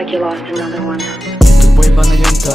like you lost another one. Tu pojebane wiem to,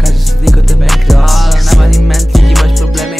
każdy z tylko te bankroll Na alimenty, kiwać problemy i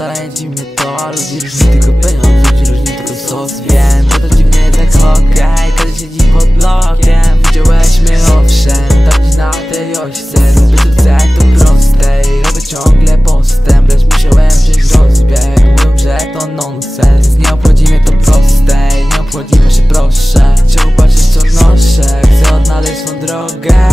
ten sos, wcale nie dziwi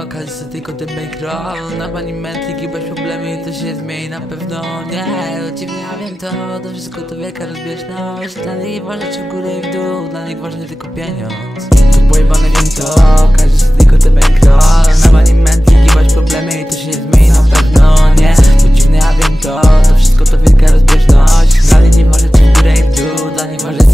to, każdy tylko ten bankroll? Na manimenty, bez problemy i to się zmieni na pewno nie. Dziwnie ja wiem to, to wszystko to wielka rozbieżność Dla nich ważne czy górę i w dół, dla nich ważny tylko pieniądz. Tu pojebany wiem to, każdy tylko ten bankroll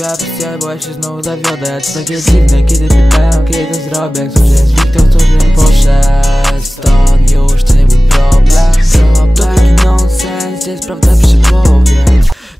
tego presję, bo ja się znowu zawiodę. To takie dziwne, kiedy pytają, kiedy to zrobię Cóż jest Wiktor, to żebym poszedł Stąd. Już to nie był problem. To taki nonsens, jest prawda przy połowie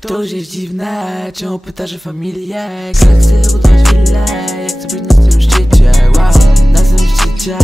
to już jest dziwne, czemu pytasz o familię? Chcę budować willę, jak chcę być na tym szczycie? Wow, na tym szczycie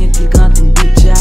nie tylko na tym bicie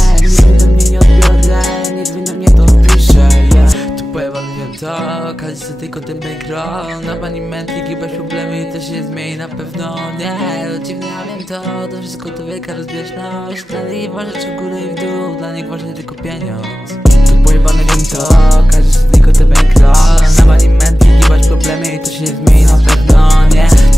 to, każdy chce tylko ten bankroll Na manimenty, bez problemy i to się zmieni na pewno nie? To dziwne, ja wiem to, to wszystko to wielka rozbieżność. Nich ważne czy w górę i w dół, dla nich ważny tylko pieniądz. Tu pojebany wiem to,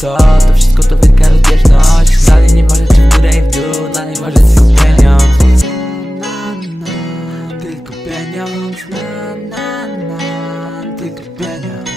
to To wszystko to wielka rozbieżność Dla niej nie ma rzeczy w w dół Dla niej ma rzeczy tylko pieniądz. Tylko pieniądz. Tylko pieniądz.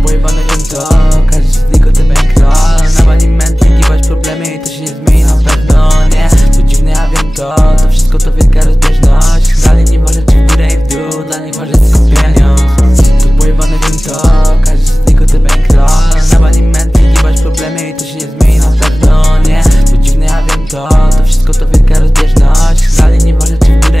Pojebane wiem to Każdy z tylko te bankro Na maniment wykiwać problemy i to się nie zmieni na pewno Nie, to dziwne ja wiem to To wszystko to wielka rozbieżność. Dla niej nie ma rzeczy w górę w dół Dla niej ma rzeczy tylko pieniądz. To pojebane wiem to Każdy z tylko te bankro Na maniment dawać problemy i to się nie zmieni na pewno, nie? To dziwne, ja wiem to, to wszystko to wielka rozbieżność. Dla nie ważne czy w górę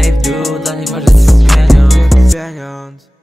i w dół, dla nie ważne czy pieniądz.